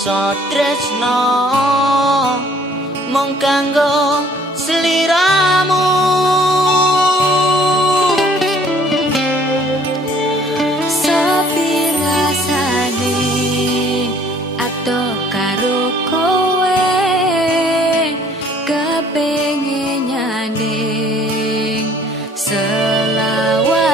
satresna mong kanggo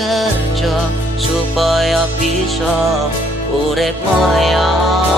kerja supaya bisa urip moyang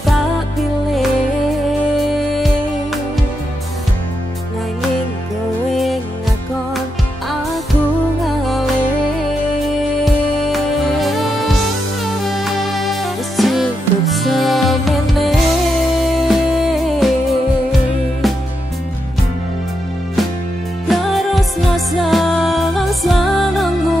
salang salangmu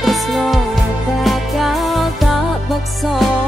Terus lo kau bakso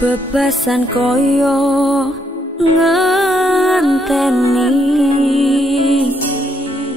pisan koyo ngenteni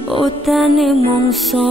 utane mongso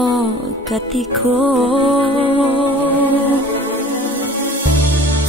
katiko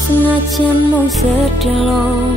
senajan mung sedelo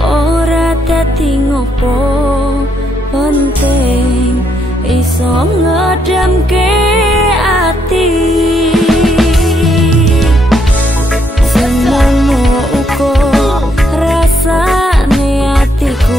ora dadi ngopo penting iso ngedamke ati rasane atiku.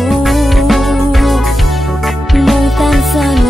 Mung tansah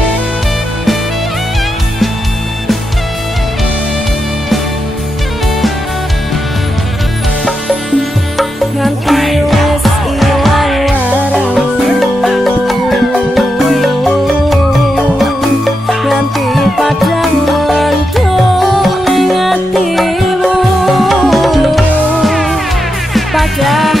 Yeah.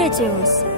ridiculous.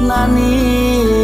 那你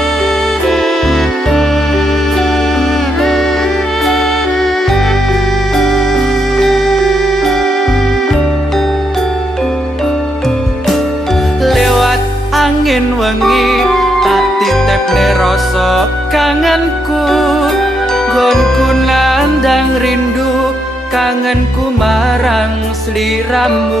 sliramu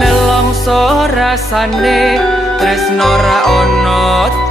nelongso rasane tresno ra ono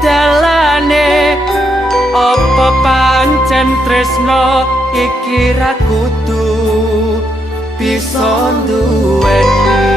dalane. Apa pancen tresno iki ra kudu bisa duweni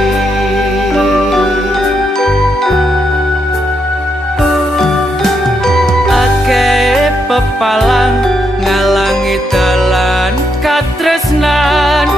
akeh pepalang ngalangi dalan katresnan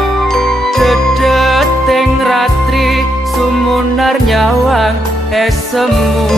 sumunar nyawang esemu.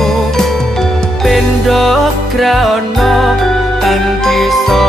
Pendo kraono tan bisa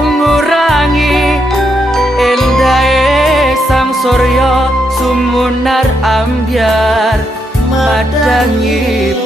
ngurangi. Endahe sang surya sumunar ambyar madangi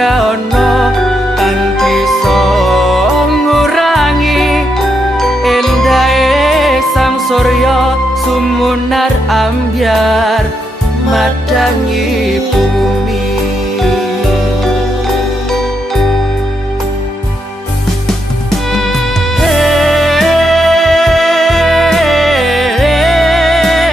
pendo kraono tan bisa ngurangi. Endahe sang surya sumunar ambyar